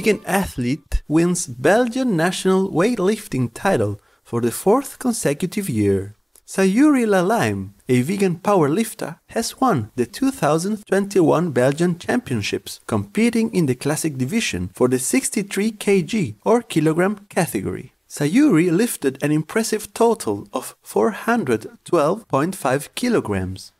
vegan athlete wins Belgian national weightlifting title for the fourth consecutive year. Sayuri Lalime, a vegan powerlifter, has won the 2021 Belgian Championships, competing in the classic division for the 63 kg or kilogram category. Sayuri lifted an impressive total of 412.5 kilograms,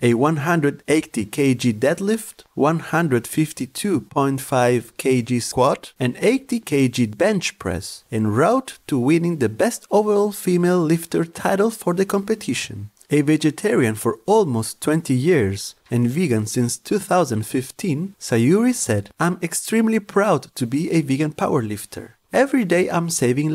a 180 kg deadlift, 152.5 kg squat, and 80 kg bench press, en route to winning the best overall female lifter title for the competition. A vegetarian for almost 20 years and vegan since 2015, Sayuri said, I'm extremely proud to be a vegan powerlifter. Every day I'm saving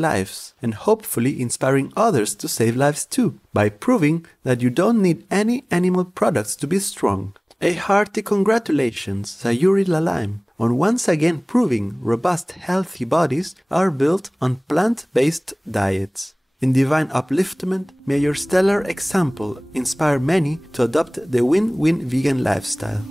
lives and hopefully inspiring others to save lives too by proving that you don't need any animal products to be strong. A hearty congratulations, Sayuri Lalime, on once again proving robust, healthy bodies are built on plant based diets. In divine upliftment, may your stellar example inspire many to adopt the win win vegan lifestyle.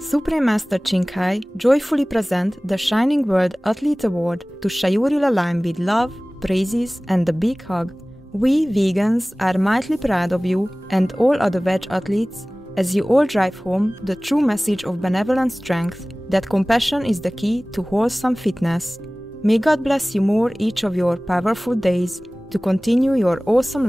Supreme Master Ching Hai joyfully present the Shining World Athlete Award to Sayuri Lalime with love, praises, and a big hug. We vegans are mightily proud of you and all other veg athletes as you all drive home the true message of benevolent strength that compassion is the key to wholesome fitness. May God bless you more each of your powerful days to continue your awesome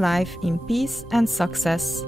life in peace and success.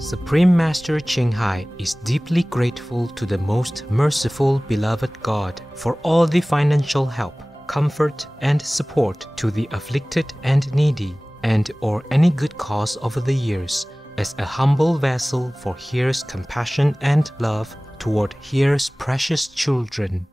Supreme Master Ching Hai is deeply grateful to the most merciful beloved God for all the financial help, comfort, and support to the afflicted and needy, and or any good cause over the years, as a humble vessel for Here's compassion and love toward Here's precious children.